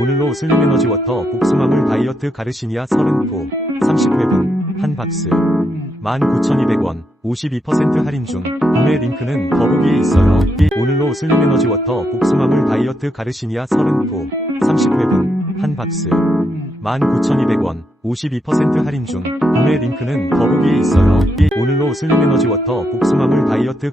오늘로 슬림 에너지 워터 복숭아물 다이어트 가르시니아 30포 30회분 한 박스. 19,200원 52% 할인 중. 구매 링크는 더보기에 있어요. 이 오늘로 슬림 에너지 워터 복숭아물 다이어트 가르시니아 30포 30회분 한 박스. 19,200원 52% 할인 중. 구매 링크는 더보기에 있어요. 이 오늘로 슬림 에너지 워터 복숭아물 다이어트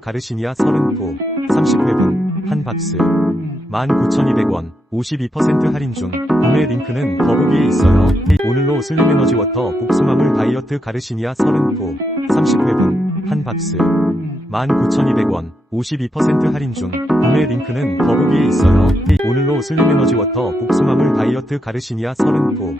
가르시니아 30포 30회분 한 박스. 19,200원 52% 할인 중 구매 링크는 더보기에 있어요. 이 오늘로 슬림 에너지 워터 복숭아물 다이어트 가르시니아 30포 30회분 한 박스 19,200원 52% 할인 중 구매 링크는 더보기에 있어요. 이 오늘로 슬림 에너지 워터 복숭아물 다이어트 가르시니아 30포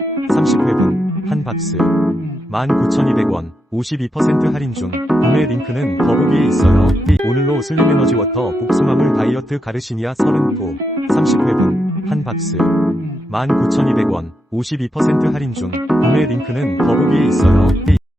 30회분 한 박스 19,200원 52% 할인 중 구매 링크는 더보기에 있어요. 이 오늘로 슬림 에너지 워터 복숭아물 다이어트 가르시니아 30포 30회분 한 박스 19,200원 52% 할인 중 구매 링크는 더보기에 있어요. 이